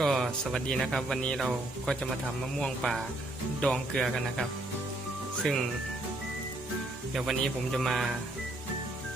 ก็สวัสดีนะครับ วันนี้เราก็จะมาทำมะม่วงป่าดองเกลือกันนะครับ ซึ่ง เดี๋ยววันนี้ผมจะมา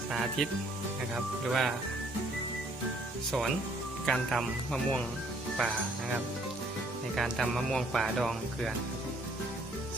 สาธิตนะครับ หรือว่าสอนการทำมะม่วงป่านะครับ ในการทำมะม่วงป่าดองเกลือ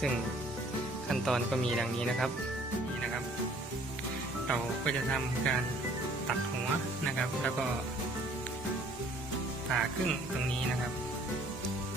ซึ่งขั้นตอนก็มีดังนี้นะครับนี่นะครับ เราก็จะทำการตัดหัวนะครับ แล้วก็ ผ่าครึ่งตรงนี้นะครับ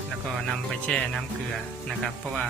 แล้วก็นำไปแช่น้ำเกลือนะครับ เพราะว่า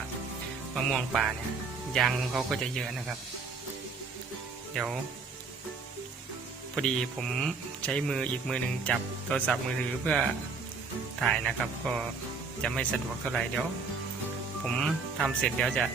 มะม่วงป่าเนี่ยยางของเขาก็จะเยอะนะครับ เดี๋ยวพอดีผมใช้มืออีกมือหนึ่งจับโทรศัพท์มือถือเพื่อถ่ายนะครับ ก็จะไม่สะดวกเท่าไหร่เดี๋ยว ผมทำเสร็จเดี๋ยวจะ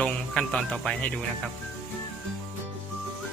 ลงขั้นตอนต่อไปให้ดูนะครับ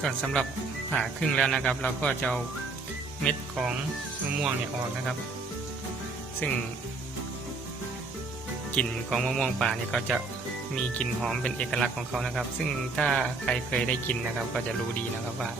ก่อนสำหรับผ่าครึ่งแล้วนะครับ เราก็จะ เม็ดของมะม่วงเนี่ยออกนะครับ ซึ่งกลิ่นของมะม่วงป่าเนี่ยเขาจะมีกลิ่นหอมเป็นเอกลักษณ์ของเขานะครับ ซึ่งถ้าใครเคยได้กินนะครับ ก็จะรู้ดีนะครับว่า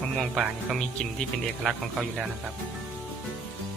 มะม่วงป่าเนี่ยเขามีกลิ่นที่เป็นเอกลักษณ์ของเขาอยู่แล้วนะครับ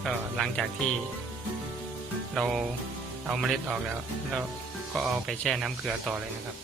ก็หลังจากที่เราเอาเมล็ดออกแล้ว แล้วก็เอาไปแช่น้ำเกลือต่อเลยนะครับ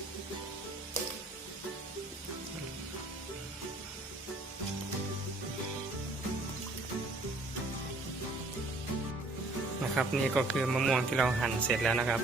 นะครับ นี่ก็คือมะม่วงที่เราหั่นเสร็จแล้วนะครับ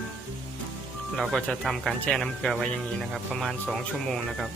เราก็จะทำการแช่น้ำเกลือไว้อย่างนี้นะครับ ประมาณ 2 ชั่วโมงนะครับ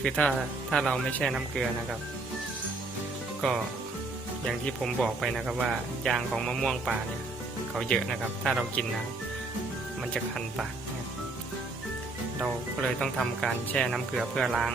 คือถ้าถ้าเราไม่แช่น้ำเกลือนะครับ ก็อย่างที่ผมบอกไปนะครับว่ายางของมะม่วงป่าเนี่ยเขาเยอะนะครับ ถ้าเรากินนะมันจะคันปากเราก็เลยต้องทำการแช่น้ำเกลือเพื่อล้าง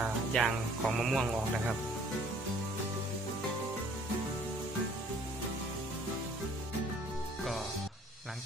ายางของมะม่วงออกนะครับ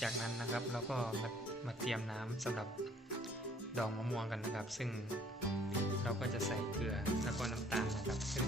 จากนั้นนะครับเราก็มามาเตรียมน้ำสำหรับดองมะม่วงกันนะครับ ซึ่งเราก็จะใส่เกลือแล้วก็น้ำตาลนะครับซึ่ง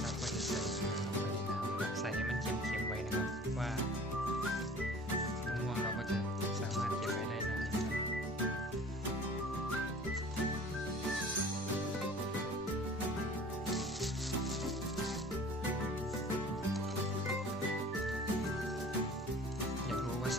เราก็จะใส่เกลือลงไป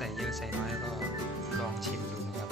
ใส่เยอะใส่น้อยก็ลองชิมดูนะครับ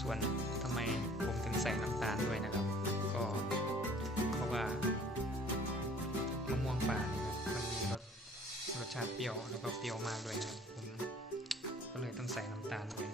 ส่วนทำไมผมถึงใส่น้ำตาลด้วยนะครับ ก็เพราะว่ามะม่วงป่าเนี่ยครับมันมีรสรสชาติเปรี้ยวแล้วก็เปรี้ยวมากด้วยนะครับผมก็เลยต้องใส่น้ำตาลด้วย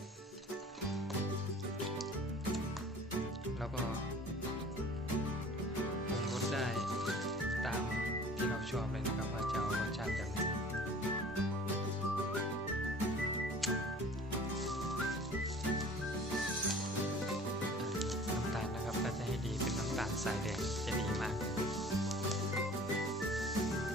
แล้วก็ น้ำตาลยแดงจะดีมาก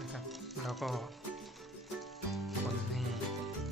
นะครับแล้วก็คนให้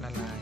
ละลาย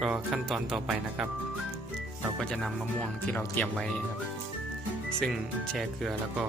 ก็ขั้นตอนต่อไปนะครับ เราก็จะนำมะม่วงที่เราเตรียมไว้นะครับ ซึ่งแช่เกลือแล้วก็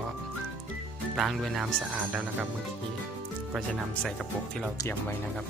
ล้างด้วยน้ำสะอาดแล้วนะครับเมื่อกี้ก็จะนำใส่กระปุกที่เราเตรียมไว้นะครับ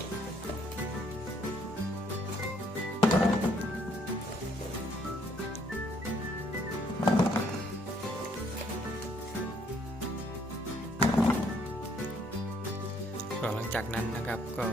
ก็หลังจากนั้นนะครับก็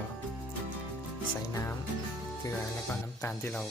ใส่น้ำ กลือแล้วก็น้ำตาลที่เรา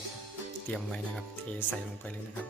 เตรียมไว้นะครับ เทใส่ลงไปเลยนะครับ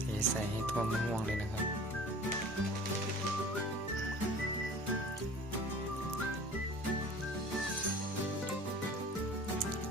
เทใส่ให้ทั่วมะม่วงเลยนะครับ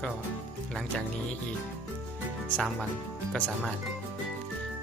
ก็หลังจากนี้อีก 3 วันก็สามารถ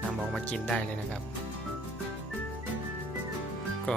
นำออกมากินได้เลยนะครับ ก็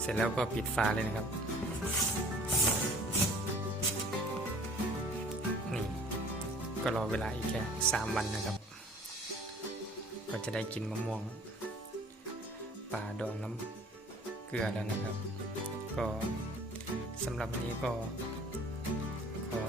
เสร็จแล้วก็ปิดฝาเลยนะครับ นี่ก็รอเวลาอีกแค่ 3 วันนะครับ ก็จะได้กินมะม่วงป่าดองน้ำเกลือแล้วนะครับ ก็สำหรับวันนี้ก็ขอ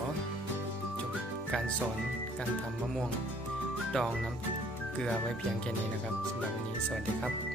จบการสอนการทำมะม่วง ดองน้ำเกลือไว้เพียงแค่นี้นะครับสำหรับวันนี้สวัสดีครับ